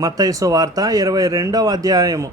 మత్తైసు వార్త ఇరవై రెండవ అధ్యాయము.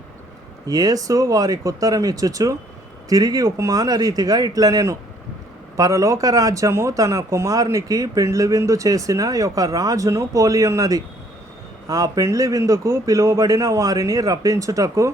యేసు వారికి ఉత్తరమిచ్చుచు తిరిగి ఉపమాన రీతిగా ఇట్లనేను. పరలోక రాజ్యము తన కుమారునికి పెండ్లి విందు చేసిన ఒక రాజును పోలి ఉన్నది ఆ పెండ్లి విందుకు పిలువబడిన వారిని రప్పించుటకు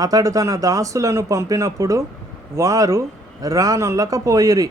అతడు తన దాసులను పంపినప్పుడు వారు రానొల్లకపోయిరి.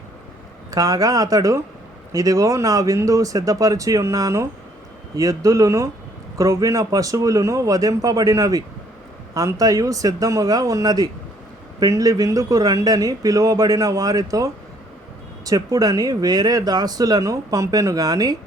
కాగా అతడు ఇదిగో నా విందు సిద్ధపరిచి ఉన్నాను ఎద్దులను క్రొవ్విన పశువులను వధింపబడినవి. అంతయు సిద్ధముగా ఉన్నది. పెండ్లి విందుకు రండని పిలువబడిన వారితో చెప్పుడని వేరే దాసులను పంపెను గాని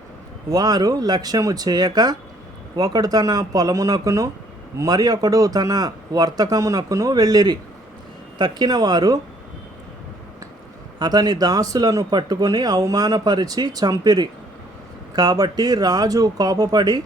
వారు లక్ష్యము చేయక ఒకడు తన పొలమునకును మరి ఒకడు తన వర్తకమునకును వెళ్ళిరి. తక్కిన వారు అతని దాసులను పట్టుకుని అవమానపరిచి చంపిరి. కాబట్టి రాజు కోపపడి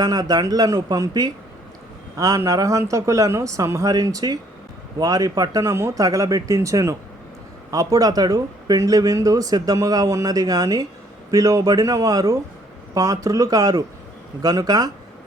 తన దండ్లను పంపి ఆ నరహంతకులను సంహరించి వారి పట్టణము తగలబెట్టించెను. అప్పుడు అతడు పెండ్లి విందు సిద్ధముగా ఉన్నది గాని పిలువబడిన వారు పాత్రులు కారు. గనుక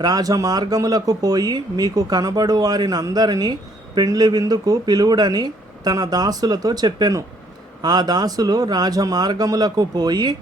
రాజమార్గములకు పోయి మీకు కనబడు వారిని అందరినీ పెండ్లి విందుకు పిలువుడని తన దాసులతో చెప్పెను. ఆ దాసులు రాజమార్గములకు పోయి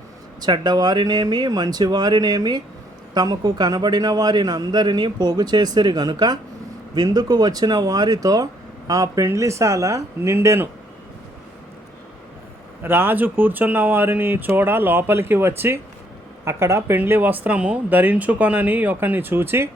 చెడ్డవారినేమి మంచివారినేమి తమకు కనబడిన వారిని అందరినీ పోగు చేసిరి గనుక విందుకు వచ్చిన వారితో ఆ పెండ్లిశాల నిండెను. రాజు కూర్చున్న వారిని చూడ లోపలికి వచ్చి అక్కడ పెండ్లి వస్త్రము ధరించుకొనని ఒకని చూచి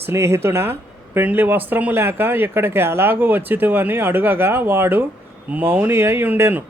స్నేహితుడా పెండ్లి వస్త్రము లేక ఇక్కడికి ఎలాగూ వచ్చితివని అడుగగా వాడు మౌని అయి ఉండెను.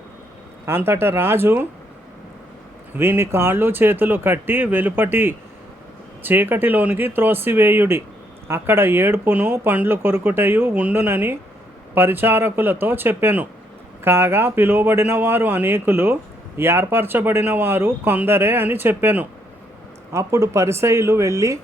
అంతటా రాజు వీని కాళ్ళు చేతులు కట్టి వెలుపటి చీకటిలోనికి త్రోసివేయుడి. అక్కడ ఏడుపును పండ్లు కొరుకుటయు ఉండునని పరిచారకులతో చెప్పెను. కాగా పిలువబడిన వారు అనేకులు ఏర్పరచబడిన వారు కొందరే అని చెప్పెను. అప్పుడు పరిసయులు వెళ్ళి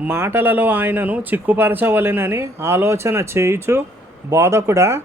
మాటలలో ఆయనను చిక్కుపరచవలెనని ఆలోచన చేయుచు బోధకుడా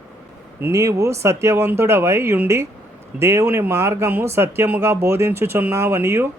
నీవు సత్యవంతుడవై ఉండి దేవుని మార్గము సత్యముగా బోధించుచున్నావనియు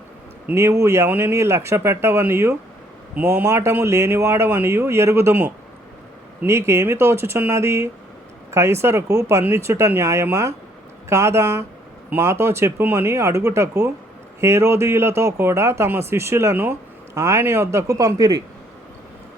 నీవు ఎవనిని లక్ష్య పెట్టవనియు మోమాటము లేనివాడవనియు ఎరుగుదుము. నీకేమి తోచుచున్నది? కైసరుకు పన్నిచ్చుట న్యాయమా? కాదా? మాతో చెప్పుమని అడుగుటకు హేరోదీయులతో కూడా తమ శిష్యులను ఆయన యొద్దకు పంపిరి.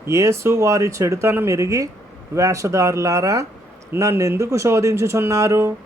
యేసు వారి చెడుతనం ఎరిగి వేషధారులారా నన్నెందుకు శోధించుచున్నారు?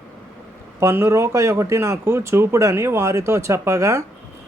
పన్నురోక ఒకటి నాకు చూపుడని వారితో చెప్పగా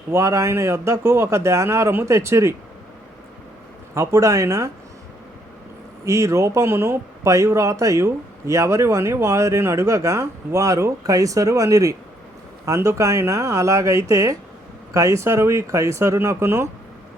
వారు ఆయన యొద్దకు ఒక ధ్యానారము తెచ్చిరి. అప్పుడు ఆయన ఈ రూపమును పైవ్రాతయు ఎవరివని వారిని అడుగగా వారు కైసరు అనిరి. అందుకైన అలాగైతే కైసరువి కైసరునకును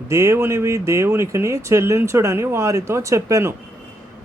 దేవునివి దేవునికిని చెల్లించుడని వారితో చెప్పాను.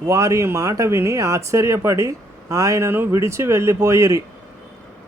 వారి మాట విని ఆశ్చర్యపడి ఆయనను విడిచి వెళ్ళిపోయిరి.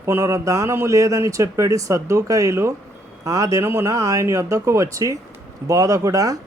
పునరుద్ధానము లేదని చెప్పేడి సద్దుకైలు ఆ దినమున ఆయన యొద్దకు వచ్చి బోధకుడా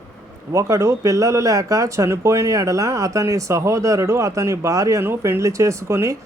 ఒకడు పిల్లలు లేక చనిపోయిన ఎడల అతని సహోదరుడు అతని భార్యను పెండ్లి చేసుకొని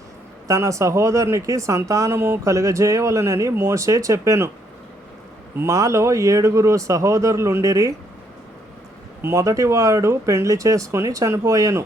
తన సహోదరునికి సంతానము కలుగజేయవలనని మోషే చెప్పాను. మాలో ఏడుగురు సహోదరులుండిరి. మొదటివాడు పెండ్లి చేసుకొని చనిపోయాను.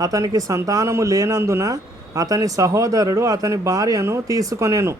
అతనికి సంతానము లేనందున అతని సహోదరుడు అతని భార్యను తీసుకొనెను.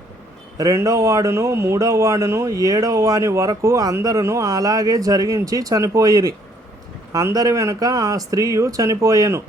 రెండో వాడును మూడో వాడును ఏడో వాని వరకు అందరూ అలాగే జరిగించి చనిపోయిరి. అందరి వెనుక ఆ స్త్రీయు చనిపోయెను.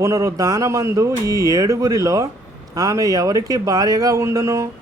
పునరుద్ధానమందు ఈ ఏడుగురిలో ఆమె ఎవరికి భార్యగా ఉండును?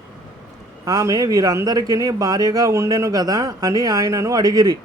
ఆమె వీరందరికీ భార్యగా ఉండెను కదా అని ఆయనను అడిగిరి.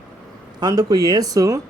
అందుకు యేసు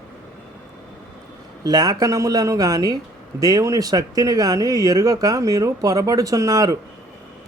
లేఖనములను కానీ దేవుని శక్తిని కానీ ఎరుగక మీరు పొరబడుచున్నారు.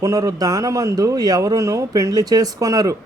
పునరుద్ధానమందు ఎవరును పెండ్లి చేసుకొనరు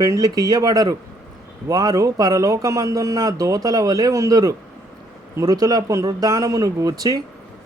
పెండ్లికి ఇయ్యబడరు. వారు పరలోకమందున్న దోతల వలె ఉందురు. మృతుల పునరుద్ధానమును గూర్చి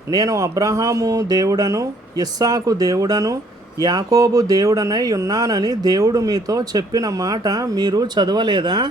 నేను అబ్రహాము దేవుడను ఇస్సాకు దేవుడను యాకోబు దేవుడనై ఉన్నానని దేవుడు మీతో చెప్పిన మాట మీరు చదవలేదా?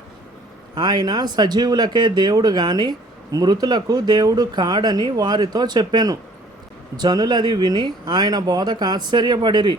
ఆయన సజీవులకే దేవుడు కానీ మృతులకు దేవుడు కాడని వారితో చెప్పాను. జనులది విని ఆయన బోధకు ఆశ్చర్యపడిరి.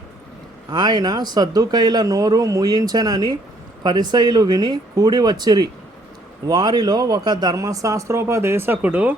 ఆయన సద్దుకైల నోరు ముయించనని పరిసయులు విని కూడి వచ్చిరి. వారిలో ఒక ధర్మశాస్త్రోపదేశకుడు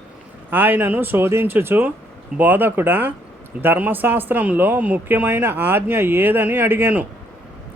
ఆయనను శోధించుచు బోధకుడా ధర్మశాస్త్రంలో ముఖ్యమైన ఆజ్ఞ ఏదని అడిగాను.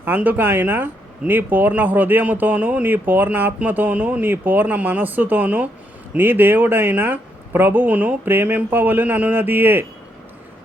అందుకు ఆయన నీ పూర్ణ హృదయముతోనూ నీ పూర్ణ ఆత్మతోనూ నీ పూర్ణ మనస్సుతోనూ నీ దేవుడైన ప్రభువును ప్రేమింపవలననున్నదియే.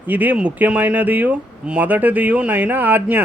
ఇది ముఖ్యమైనదియు మొదటిదియు నైన ఆజ్ఞ.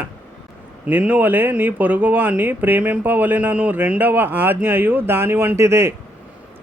నిన్ను వలె నీ పొరుగువాన్ని ప్రేమింపవలెనను రెండవ ఆజ్ఞయు దాని వంటిదే.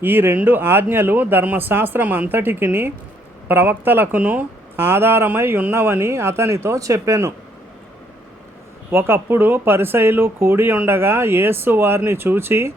ఈ రెండు ఆజ్ఞలు ధర్మశాస్త్రం అంతటికిని ప్రవక్తలకును ఆధారమై ఉన్నవని అతనితో చెప్పాను. ఒకప్పుడు పరిసయులు కూడి ఉండగా యేసు వారిని చూచి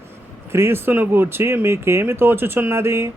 క్రీస్తును గూర్చి మీకేమి తోచుచున్నది?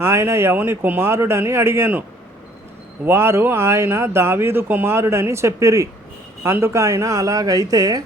ఆయన ఎవని కుమారుడని అడిగాను. వారు ఆయన దావీదు కుమారుడని చెప్పిరి. అందుకు ఆయన అలాగైతే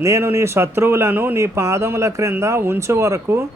నేను నీ శత్రువులను నీ పాదముల క్రింద ఉంచు వరకు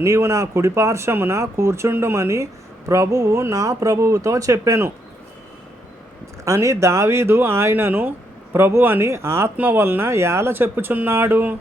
నీవు నా కుడిపార్శ్వమున కూర్చుండుమని ప్రభువు నా ప్రభువుతో చెప్పాను. అని దావీదు ఆయనను ప్రభు అని ఆత్మ వలన ఎలా చెప్పుచున్నాడు?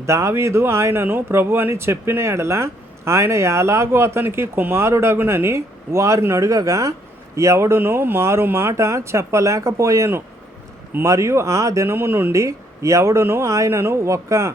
దావీదు ఆయనను ప్రభు అని చెప్పిన ఎడల ఆయన ఎలాగో అతనికి కుమారుడగునని వారిని అడుగగా ఎవడునో మారు మాట చెప్పలేకపోయాను. మరియు ఆ దినము నుండి ఎవడునో ఆయనను ఒక్క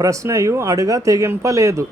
ప్రశ్నయు అడుగ తెగింపలేదు.